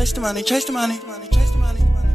chase the money, chase the money, chase the money. chase the money.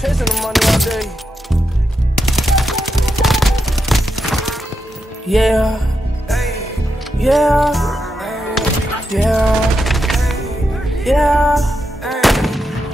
Chasing the money all day. Yeah. Yeah. Yeah. Yeah.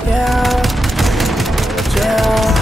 Yeah. Yeah.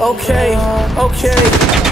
Okay. Okay.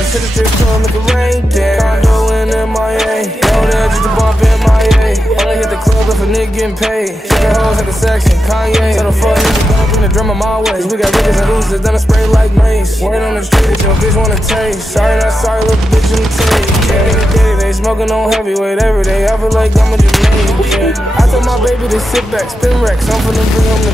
Hit the strip club, make it rain dance. Condo in MIA. Go there just to bump in MIA. Only hit the club if a nigga getting paid. Shaking hoes at the section. Kanye. Tell the fuck nigga don't bring the drum on my way. We got niggas and losers, done a spray like mace. Word on the street that your bitch wanna taste. Sorry, not sorry, little bitch in the taste. Yeah, get. They smoking on heavyweight every day. I feel like I'm a Jermaine. Yeah. I told my baby to sit back, spin racks. I'm finna bring home the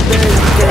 day.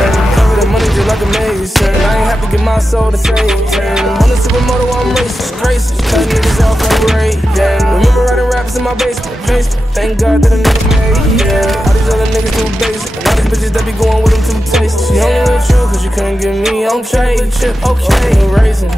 Soul save. Yeah. On the supermoto, I'm racing. Gracing. Cut niggas off like Ray. Yeah. Remember writing raps in my basement. basement. Thank God that a nigga made. Yeah. All these other niggas too basic. All these bitches that be going with them too tasty. She only with you cause you couldn't get me on trade. Okay. Racing.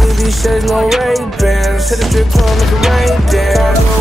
With these shades, no Ray Bans. Hit the strip club, make it rain dance.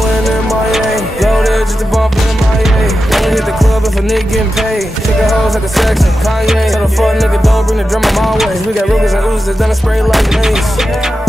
Nigga getting paid. Chicken hoes at the section. Kanye. Tell the fuck nigga don't bring the drum on my way. We got Rugers and Uzis done a spray like mace.